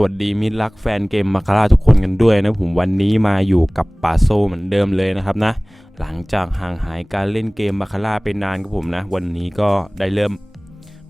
สวัสดีมิตรรักแฟนเกมมาคาร่าทุกคนกันด้วยนะผมวันนี้มาอยู่กับป่าโซเหมือนเดิมเลยนะครับนะ หลังจากห่างหายการเล่นเกมมาคาร่าไปนานครับผมนะ วันนี้ก็ได้เริ่ม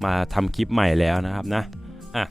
มาทำคลิปใหม่แล้วนะครับนะอะ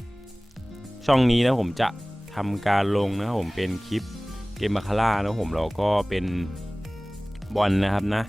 ช่องนี้นะผมจะทำการลงนะผมเป็นคลิปเกมมาคาร่านะผมเราก็เป็นบอลนะครับนะ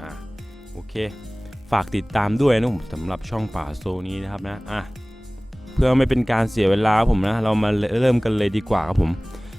อะโอเค ฝากติดตามด้วยนะผมสำหรับช่องป่าโซนี้นะครับนะอะ เพื่อไม่เป็นการเสียเวลาผมนะเรามาเริ่มกันเลยดีกว่าครับผม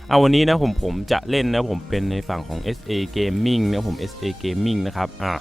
เอาวันนี้นะผมผมจะเล่นนะผมเป็นในฝั่งของ SA Gaming นะผม SA Gaming นะครับอะ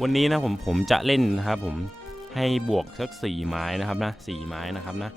วันนี้นะผมผมจะเล่นนะครับผมให้บวกสัก 4 ไม้นะครับนะ4ไม้นะครับนะ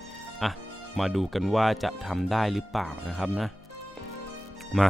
อะมาดูกันว่าจะทำได้หรือเปล่านะครับนะ มา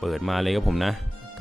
เปิดมาเลยครับผมนะ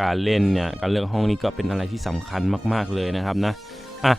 การเล่นเนี่ยการเลือกห้องนี้ก็เป็นอะไรที่สำคัญมาก ๆเลยนะครับนะอะ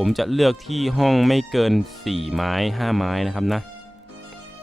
ผมจะเลือกที่ห้องไม่เกิน 4 ไม้ 5 ไม้นะครับนะ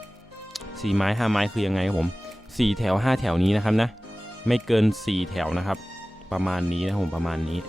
4ไม้ 5 ไม้คือยังไงครับผม4แถว 5 แถวนี้นะครับนะไม่เกิน 4 แถวนะครับ ประมาณนี้นะผมประมาณนี้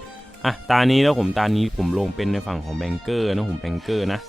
อะตานี้แล้วผมตานี้ผมลงเป็นในฝั่งของแบงเกอร์นะผมแบงเกอร์นะ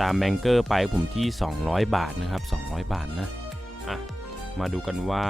ตามแบงเกอร์ไปผมที่ 200 บาทนะครับ 200 บาทนะอะมาดูกันว่า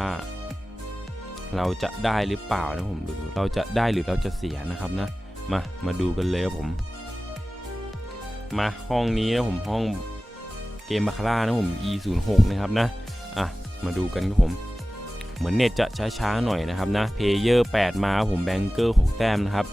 เราจะได้หรือเปล่านะผมหรือเราจะได้หรือเราจะเสียนะครับนะมามาดูกันเลยครับผม มาห้องนี้นะผมห้องเกมบาคาร่านะผม e 0 6นะครับนะอะมาดูกันครับผม เหมือนเน็ตจะช้าๆหน่อยนะครับนะเพเยอร์8มาผมแบงเกอร์6แต้มนะครับ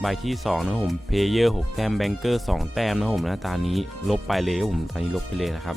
ใบที่2นะผมเพเยอร์6แต้มแบงเกอร์2แต้มนะผมนะตานี้ลบไปเลยผมตานี้ลบไปเลยนะครับ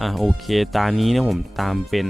อะโอเคตานี้นะผมตามเป็น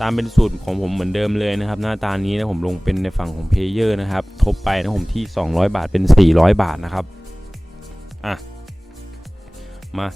ตามเป็นสูตรของผมเหมือนเดิมเลยนะครับ หน้าตานี้นะผมลงเป็นในฝั่งของเพเยอร์นะครับทบไปนะผมที่ 200 บาทเป็น 400 บาทนะครับ อะ มา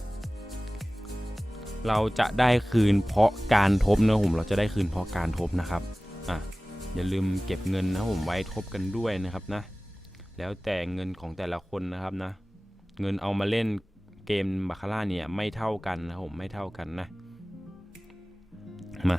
เราจะได้คืนเพราะการทบนะผม เราจะได้คืนเพราะการทบนะครับ อะ อย่าลืมเก็บเงินนะผมไว้ทบกันด้วยนะครับนะ แล้วแต่เงินของแต่ละคนนะครับนะ เงินเอามาเล่นเกมบาคาร่าเนี่ยไม่เท่ากันนะผมไม่เท่ากันนะ มา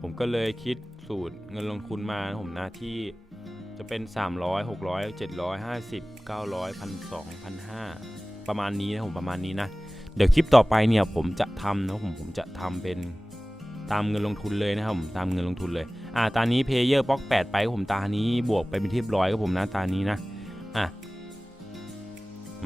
ผมก็เลยคิดสูตรเงินลงทุนมานะผมนะที่จะเป็น 300 600 750 900 1,200 1,500 ประมาณนี้นะผมประมาณนี้นะ เดี๋ยวคลิปต่อไปเนี่ยผมจะทำนะผมผมจะทำเป็นตามเงินลงทุนเลยนะครับผมตามเงินลงทุนเลยอ่าตานี้เพเยอร์บล็อก8ไปครับผมตานี้บวกไปเป็นที่เรียบร้อยครับผมนะตานี้นะอะ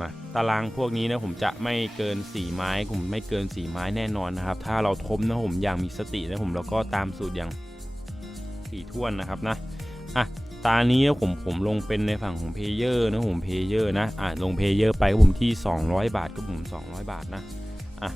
มาตารางพวกนี้นะผมจะไม่เกิน 4 ไม้ผมไม่เกิน 4 ไม้แน่นอนนะครับ ถ้าเราทบนะผมอย่างมีสตินะผมแล้วก็ตามสูตรอย่างสี่ท่วนนะครับนะอะ ตานี้ผมผมลงเป็นในฝั่งของเพเยอร์นะผมเพเยอร์นะอะลงเพเยอร์ไปครับผมที่ 200 บาทก็ผม 200 บาทนะอะ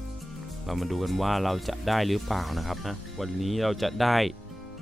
เรามาดูกันว่าเราจะได้หรือเปล่านะครับนะวันนี้เราจะได้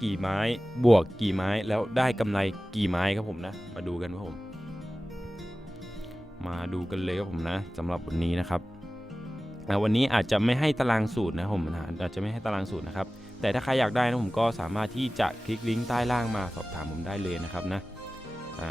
กี่ไม้บวกกี่ไม้แล้วได้กำไรกี่ไม้ครับผมนะ มาดูกันครับผม มาดูกันเลยครับผมนะสำหรับวันนี้นะครับอ่วันนี้อาจจะไม่ให้ตารางสูตรนะผมนะอาจจะไม่ให้ตารางสูตรนะครับ แต่ถ้าใครอยากได้นะผมก็สามารถที่จะคลิกลิงก์ใต้ล่างมาสอบถามผมได้เลยนะครับนะอ่า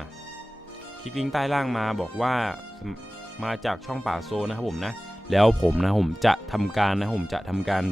คลิกลิงก์ใต้ล่างมาบอกว่ามาจากช่องป่าโซนะครับผมนะแล้วผมนะผมจะทำการนะผมจะทำการ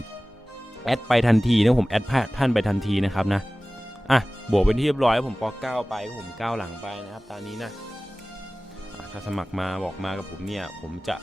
แอดไปทันทีนะผมแอดท่านไปทันทีนะครับนะอะบวกเป็นที่เรียบร้อยผมปอ9ไปผมก้าวหลังไปนะครับตอนนี้นะถ้าสมัครมาบอกมากับผมเนี่ยผมจะ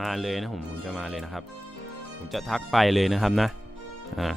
มาเลยนะผมผมจะมาเลยนะครับ ผมจะทักไปเลยนะครับนะ อ่า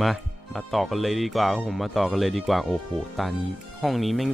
มามาต่อกันเลยดีกว่าครับผมมาต่อกันเลยดีกว่าโอ้โหตานี้ห้องนี้แม่ง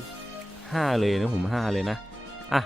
ห้าเลยนะผมห้าเลยนะอะ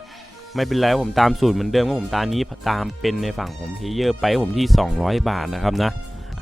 ไม่เป็นไรผมตามสูตรเหมือนเดิมครับผมตานี้ตามเป็นในฝั่งของเพเยอร์ไปผมที่ 200 บาทนะครับนะ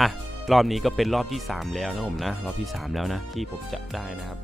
อะรอบนี้ก็เป็นรอบที่ 3 แล้วนะผมนะรอบที่ 3 แล้วนะที่ผมจะได้นะครับ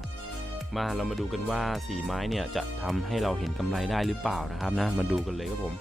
มาเรามาดูกันว่าสีไม้เนี่ยจะทำให้เราเห็นกำไรได้หรือเปล่านะครับนะมาดูกันเลยครับผม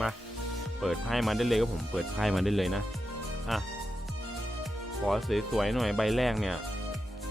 มาเปิดไพ่มาได้เลยครับผมเปิดไพ่มาได้เลยนะ อะ ขอสวยๆหน่อยใบแรกเนี่ย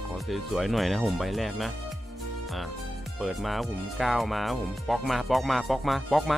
ขอสวยๆหน่อยนะผมใบแรกนะ อะ เปิดมาผมก้าวมาผมป๊อกมาป๊อกมาป๊อกมาป๊อกมา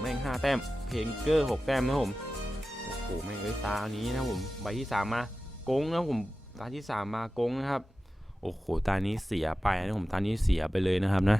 แม่งห้าแต้ม เพนเกอร์หกแต้มนะผม โอ้โหแม่งเอ้ยตานี้นะผมใบที่สามมากงนะผมตาที่สามมากงนะครับโอ้โห ตานี้เสียไปนะผมตานี้เสียไปเลยนะครับนะ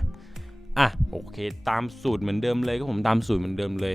อะ โอเค ตามสูตรเหมือนเดิมเลยก็ผมตามสูตรเหมือนเดิมเลย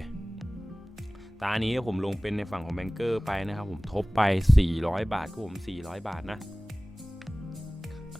ตานี้ผมลงเป็นในฝั่งของแบงเกอร์ไปนะครับผมทบไป 400 บาทก็ผม 400 บาทนะ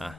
อะ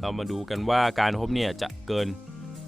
เรามาดูกันว่าการทบเนี่ยจะเกิน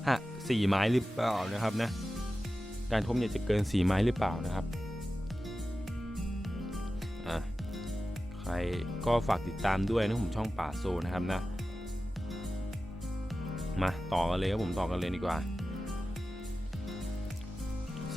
ฮะ4ไม้หรือเปล่านะครับนะการทบเนี่ยจะเกินสี่ไม้หรือเปล่านะครับอะใครก็ฝากติดตามด้วยนะผมช่องป่าโซนะครับนะมาต่อกันเลยครับผมต่อกันเลยดีกว่า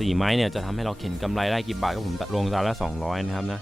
สี่ไม้เนี่ยจะทำให้เราเข็นกำไรได้กี่บาทก็ผมลงตาละ 200 นะครับนะ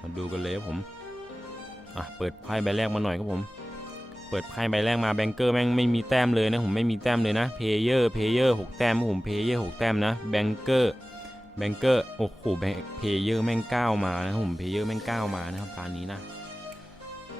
มาดูกันเลยครับผมอะเปิดไพ่ใบแรกมาหน่อยครับผม เปิดไพ่ใบแรกมาแบงเกอร์แม่งไม่มีแต้มเลยนะผมไม่มีแต้มเลยนะเพเยอร์เพเยอร์หกแต้มครับผมเพเยอร์หกแต้มนะแบงเกอร์แบงเกอร์โอ้โหแบงเพเยอร์แม่งเก้ามานะครับผมเพเยอร์แม่งเก้ามานะครับตอนนี้นะ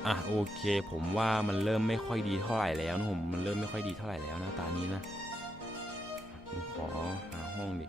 อะโอเค ผมว่ามันเริ่มไม่ค่อยดีเท่าไหร่แล้วนะผมมันเริ่มไม่ค่อยดีเท่าไหร่แล้วนะตอนนี้นะ ผมขอหาห้องดิ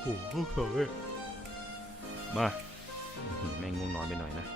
โอ้โหเฮ้ยมาอื้อหือแม่งง่วงนอนไปหน่อยนะ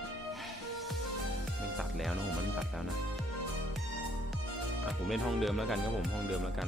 แม่งตัดแล้วนะผมมันตัดแล้วนะอะผมเล่นห้องเดิมแล้วกันครับผมห้องเดิมแล้วกัน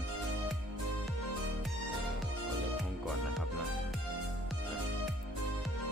เอ่อขอเลือกห้องก่อนนะครับนะ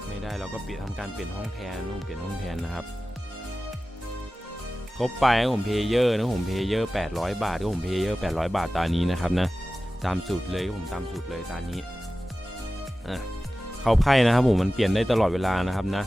ไม่ได้เราก็เปลี่ยนทำการเปลี่ยนห้องแทนนะผมเปลี่ยนห้องแทนนะครับ ครบไปครับผมเพเยอร์นะผมเพเยอร์800 บาทก็ผมเพเยอร์800 บาทตานี้นะครับนะตามสูตรเลยก็ผมตามสูตรเลยตานี้อะเขาไพ่นะครับผมมันเปลี่ยนได้ตลอดเวลานะครับนะ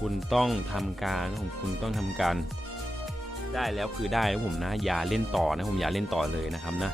คุณต้องทำการผมคุณต้องทำการได้แล้วคือได้นะผมนะ อย่าเล่นต่อนะผมอย่าเล่นต่อเลยนะครับนะ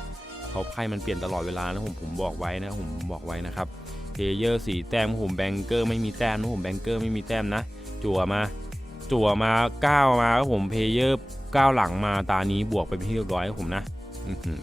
เขาไพ่มันเปลี่ยนตลอดเวลานะผมผมบอกไว้นะผมบอกไว้นะครับเพเยอร์สี่แต้มผมแบงเกอร์ไม่มีแต้มนะผมแบงเกอร์ไม่มีแต้มนะ จั่วมา จั่วมา9มาครับผมเพลเยอร์9หลังมาตานี้บวกไปเป็นที่เรียบร้อยครับผมนะ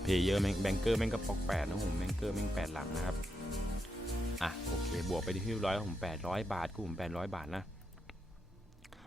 เพลเยอร์แบงเกอร์แม่งก็ปอกแปดนะผมแบงเกอร์แม่งแปดหลังนะครับอะโอเคบวกไปที่เรียบร้อยครับผม800บาทก็ผม800บาทนะ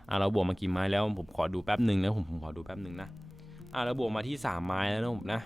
อะเราบวกมากี่ไม้แล้วผมขอดูแป๊บหนึ่งนะผมผมขอดูแป๊บหนึ่งนะอะเราบวกมาที่3ไม้แล้วนะผมนะ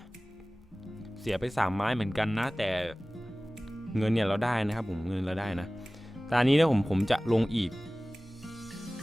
เสียไป3ไม้เหมือนกันนะ แต่เงินเนี่ยเราได้นะครับผมเงินเราได้นะตานี้เนี่ยผมผมจะลงอีก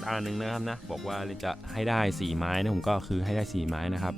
ตาหนึ่งนะครับนะบอกว่าจะให้ได้สี่ไม้นะผมก็คือให้ได้สี่ไม้นะครับ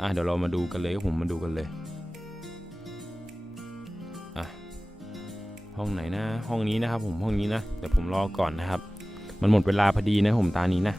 อะเดี๋ยวเรามาดูกันเลยผมมาดูกันเลยอะห้องไหนนะห้องนี้นะครับ ผมห้องนี้นะเดี๋ยวผมรอก่อนนะครับ มันหมดเวลาพอดีนะผมตานี้นะ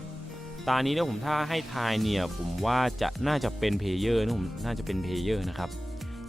ตานี้เนี่ยผมถ้าให้ทายเนี่ยผมว่าจะน่าจะเป็นเพลเยอร์นะผมน่าจะเป็นเพลเยอร์นะครับ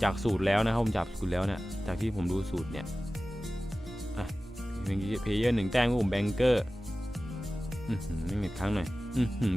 จากสูตรแล้วนะครับผมจากสูตรแล้วเนี่ยจากที่ผมดูสูตรเนี่ยอะเพลเยอร์หนึ่งแต้มก็ผมแบงเกอร์ ไม่มีครั้งหน่อย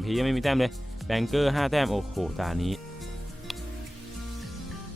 พลเยอร์ไม่มีแต้มเลย แบงเกอร์ห้าแต้ม โอ้โห ตานี้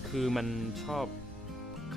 คือมันชอบ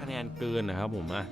คะแนนเกินนะครับผมอะ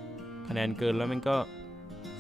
คะแนนเกินแล้วมันก็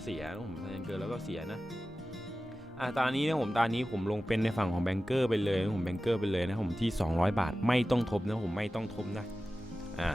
เสียผมคะแนนเกินแล้วก็เสียนะอะตานี้นะผมตานี้ผมลงเป็นในฝั่งของแบงเกอร์ไปเลยผมแบงเกอร์ไปเลยนะผมที่ 200 บาทไม่ต้องทบนะผมไม่ต้องทบนะอ่า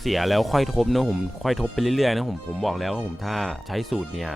เสียแล้วค่อยทบนะผมค่อยทบไปเรื่อยๆนะผมผมบอกแล้วว่าผมถ้าใช้สูตรเนี่ย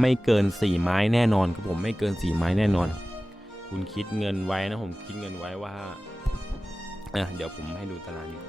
ไม่เกินสี่ไม้แน่นอนครับผมไม่เกินสี่ไม้แน่นอน คุณคิดเงินไว้นะผมคิดเงินไว้ว่าอะเดี๋ยวผมให้ดูตารางนี้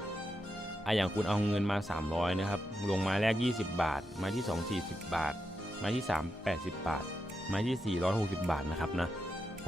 อะอย่างคุณเอาเงินมา 300 นะครับ ลงไม้แรก 20 บาท ไม้ที่ 2 40 บาท ไม้ที่ 3 80 บาท ไม้ที่ 460 บาทนะครับนะ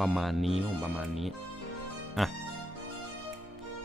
ประมาณนี้ผมประมาณนี้อะ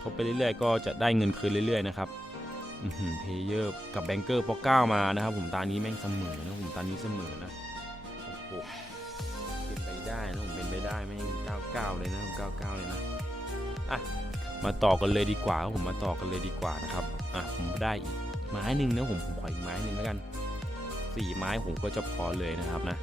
ทบไปเรื่อยๆ ก็จะได้เงินคืนเรื่อยๆนะครับเพเยอร์กับแบงเกอร์พอก้ามานะครับผมตานี้แม่งเสมอนะผมตานี้เสมอนะ โอ้โหเป็นไปได้นะผมเป็นไปได้แม่งเก้าเก้าเลยนะเก้าเก้าเลยนะอะมาต่อกันเลยดีกว่าผมมาต่อกันเลยดีกว่านะครับอะผมได้อีกไม้หนึ่งนะผมผมขออีกไม้หนึ่งแล้วกันสี่ไม้ผมก็จะพอเลยนะครับนะ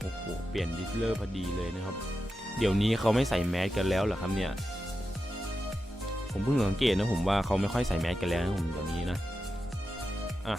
โอ้โหเปลี่ยนดิสเลอร์พอดีเลยนะครับ เดี๋ยวนี้เขาไม่ใส่แมสกันแล้วเหรอครับเนี่ยผมเพิ่งสังเกตนะผมว่าเขาไม่ค่อยใส่แมสกันแล้วนะผมเดี๋ยวนี้นะอะ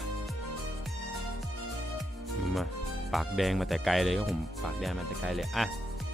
มา ปากแดงมาแต่ไกลเลยครับผมปากแดงมาแต่ไกลเลยอะ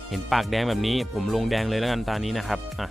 เห็นปากแดงแบบนี้ ผมลงแดงเลยแล้วกันตานี้นะครับอะ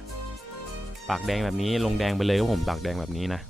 ปากแดงแบบนี้ลงแดงไปเลยครับผมปากแดงแบบนี้นะ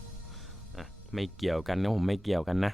อะไม่เกี่ยวกันนะผมไม่เกี่ยวกันนะ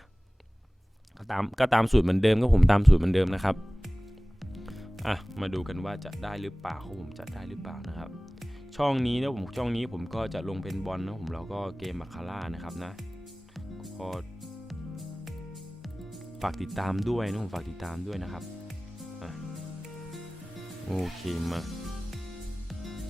ก็ตามก็ตามสูตรเหมือนเดิมก็ผมตามสูตรเหมือนเดิมนะครับอะมาดูกันว่าจะได้หรือเปล่าผมจะได้หรือเปล่านะครับ ช่องนี้นะผมช่องนี้ผมก็จะลงเป็นบอลนะผมแล้วก็เกมมาคาร่านะครับนะก็ ฝากติดตามด้วยนะผมฝากติดตามด้วยนะครับอโอเคมา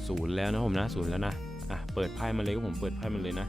ศูนย์แล้วนะผมนะศูนย์แล้วนะอะเปิดไพ่มาเลยก็ผมเปิดไพ่มาเลยนะ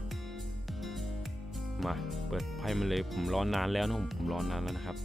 มาเปิดไพ่มาเลยผมรอนานแล้วนะผมผมรอนานแล้วนะครับ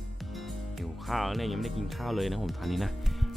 หิวข้าวแล้วเนี่ยยังไม่ได้กินข้าวเลยนะผมทานนี้นะ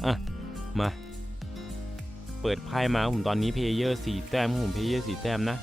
อะมาเปิดไพ่มาผมตอนนี้เพลเยอร์สี่แต้มผมเพลเยอร์สี่แต้มนะ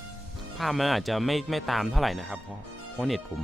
ภาพมันอาจจะไม่ไม่ตามเท่าไหร่นะครับ เพราะเพราะเน็ตผม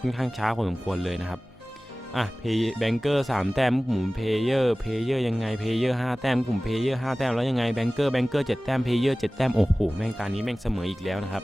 ค่อนข้างช้าพอสมควรเลยนะครับอะเพย์แบงเกอร์สามแต้มผมเพย์เยอร์เพย์เยอร์ยังไงเพย์เยอร์ห้าแต้มผมเพย์เยอร์ห้าแต้มแล้วยังไงแบงเกอร์แบงเกอร์เจ็ดแต้มเพย์เยอร์เจ็ดแต้มโอ้โหแม่งตานี้แม่งเสมออีกแล้วนะครับ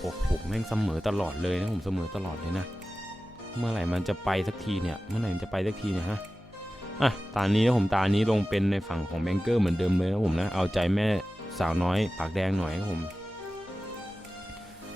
โอ้โหแม่งเสมอตลอดเลยนะผมเสมอตลอดเลยนะ เมื่อไหร่มันจะไปสักทีเนี่ยเมื่อไหร่มันจะไปสักทีเนี่ยฮะอะตานี้นะผมตานี้ลงเป็นในฝั่งของแบงเกอร์เหมือนเดิมเลยนะผมนะเอาใจแม่สาวน้อยปากแดงหน่อยนะผม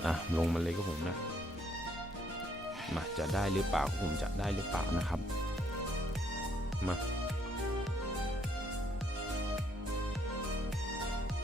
อะลงมาเลยก็ผมนะ มาจะได้หรือเปล่าผมจะได้หรือเปล่านะครับมา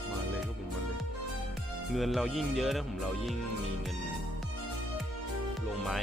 มาเลยก็ผมมาเลย เงินเรายิ่งเยอะนะผมเรายิ่งมีเงิน ลงไม้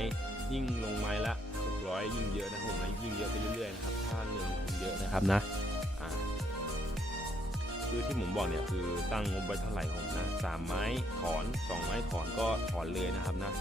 ยิ่งลงไม้ละ600 ยิ่งเยอะนะผมนะยิ่งเยอะไปเรื่อยๆนะครับถ้าเงินลงทุนเยอะนะครับนะคือที่ผมบอกเนี่ยคือตั้งงบไว้เท่าไหร่ผมนะสามไม้ถอนสองไม้ถอนก็ถอนเลยนะครับนะ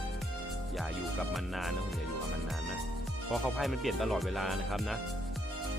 อย่าอยู่กับมันนานนะผมอย่าอยู่กับมันนานนะเพราะเขาไพ่มันเปลี่ยนตลอดเวลานะครับนะ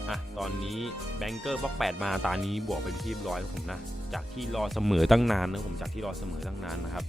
อะตอนนี้แบงเกอร์บล็อกแปดมาตานี้บวกไปที่ร้อยผมนะจากที่รอเสมอตั้งนานนะผมจากที่รอเสมอตั้งนานนะครับ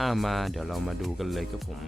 อ่ามาเดี๋ยวเรามาดูกันเลยครับผม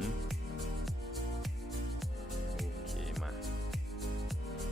โอเคมา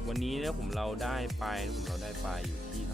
วันนี้เนี่ยผมเราได้ไปผมเราได้ไปอยู่ที่เท่า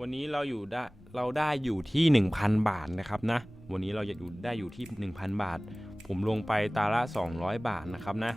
วันนี้เราอยู่ได้เราได้อยู่ที่ 1,000 บาทนะครับนะ วันนี้เราจะอยู่ได้อยู่ที่ 1,000 บาท ผมลงไปตาละ 200 บาทนะครับนะ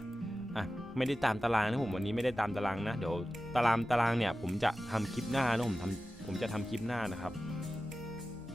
อะไม่ได้ตามตารางนะผมวันนี้ไม่ได้ตามตารางนะเดี๋ยวตารางตารางเนี่ยผมจะทำคลิปหน้านะผมทำผมจะทำคลิปหน้านะครับ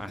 อะ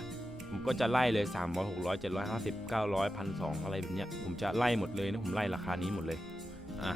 ผมก็จะไล่เลย 300 600 750 900 1,200อะไรแบบเนี้ยผมจะไล่หมดเลยนะผมไล่ราคานี้หมดเลยอะ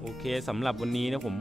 โอเคสำหรับวันนี้นะผม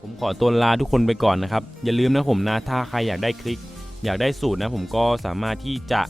ผมขอตัวลาทุกคนไปก่อนนะครับ อย่าลืมนะผมนะ ถ้าใครอยากได้คลิก อยากได้สูตรนะ ผมก็สามารถที่จะ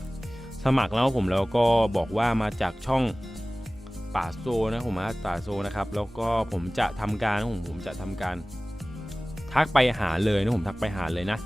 สมัครแล้วผมแล้วก็บอกว่ามาจากช่องป่าโซนะผมมาป่าโซนะครับ แล้วก็ผมจะทำการผมผมจะทำการ ทักไปหาเลยนะผมทักไปหาเลยนะ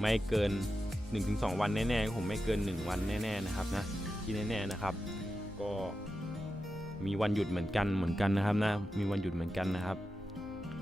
ไม่เกิน 1-2 วันแน่ๆผมไม่เกิน 1 วันแน่ๆนะครับนะที่แน่ๆนะครับ ก็มีวันหยุดเหมือนกันเหมือนกันนะครับนะมีวันหยุดเหมือนกันนะครับ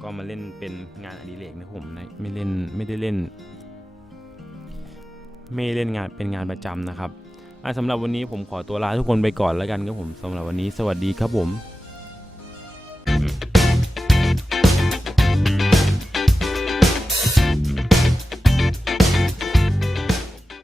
ก็มาเล่นเป็นงานอดิเรกนะผมนะไม่เล่นไม่ได้เล่น ไม่เล่นงานเป็นงานประจำนะครับอะสำหรับวันนี้ผมขอตัวลาทุกคนไปก่อนแล้วกันครับผมสำหรับวันนี้สวัสดีครับผม